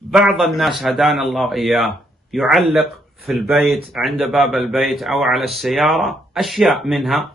بعض الناس هدانا الله إياه. يعلق في البيت عند باب البيت أو على السيارة أشياء منها.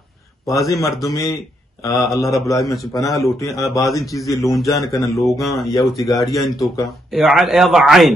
بعضي مردمي الله رب العالمين سبحانه لوتي بعضي بعضی چیزیں لونجان کنا لوگاں یا وہ تگاڑیاں انتو کا. يضع عين.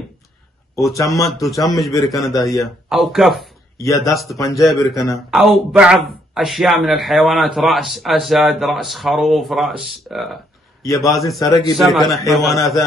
أو چمہ تو چمج برکنا دایا أو كف. يا دست پنجہ برکنا أو بعض أشياء من الحيوانات رأس أسد رأس خروف رأس آه، یا بعضی سرگی سمك. برکنا حیوانات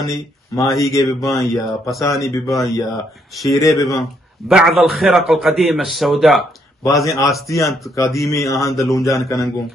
ماهيجي ببان يا باساني ببان يا شيري ببان. بعض الخرق القديمة السوداء. بازين آستيان قديمي أهان دلونجان كننقوم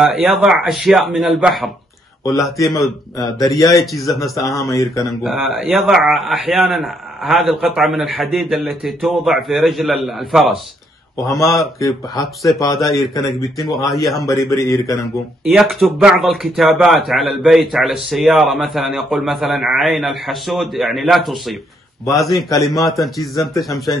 يضع أشياء من البحر. والله تيم درياي تشيزات نستا أهام ير كننقوم يضع أحيانا هذه القطعة من الحديد التي توضع في رجل الفرس. وهما حبس بادا إيركنك بيتين وهي آه، هم بري بري إيركنكم يكتب بعض الكتابات على البيت على السيارة مثلا يقول مثلا عين الحسود يعني لا تصيب. بعضين كلمات تشيزنتش همشين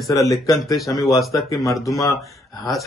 سر لكنتش همي واسطك مردما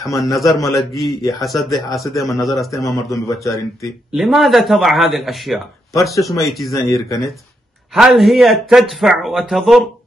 هم نظر ملقي حسد حسد هم النظر أستهم مردم ببشارينتي لماذا تضع هذه الأشياء؟ برشش ما يتيزن إيركنت هل هي تدفع وتضر؟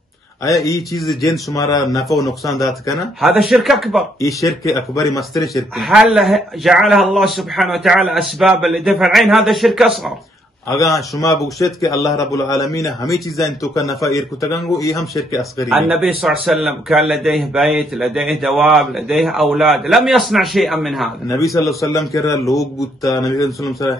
اي اي تشيز جن شمارا نفع ونقصان ذات كنا هذا شرك اكبر اي شرك اكبر مستر شرك هل جعلها الله سبحانه وتعالى اسباب لدفع العين؟ هذا شرك أصغر. اغا شما بوشت كي الله رب العالمين همي چيزا انتو كان نفع ایر کو تگنگو یہ ہم شرک النبي صلى الله عليه وسلم كان لديه بيت لديه دواب لديه أولاد لم يصنع شيئا من هذا. النبي صلى الله عليه وسلم کر لوگ بوتا نبی صلى الله عليه وسلم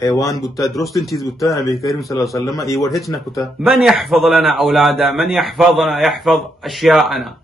حيوان بوتا درست چيز بوتا نبی كريم صلى الله عليه وسلم اي ور ہچ نہ من يحفظ لنا اولادا من يحفظنا يحفظ اشياءنا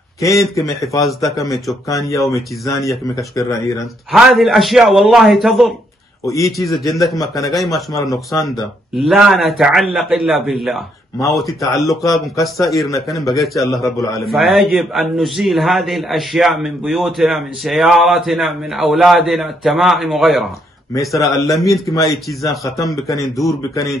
كيف كم حفاظتك من چوکانیا ومن من كم كشكر ایران. هذه الاشياء والله تضر وإي تيز جندك ما كان جاي ماشمار نقصان ده. لا نتعلق إلا بالله. ما هو تعلقا مكسا إيرنا كان بقيت الله رب العالمين فيجب أن نزيل هذه الأشياء من بيوتنا من سيارتنا من أولادنا التمائم وغيرها ميسرا اللمين كما اي چیزاں ختم بکنین دور بکنین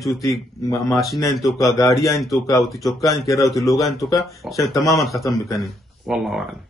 توتي ماشینیں تو کا گاڑیاں وتي کا اوتی وتي لوغا اوتی لوگاں تماما ختم بکنین. والله اعلم.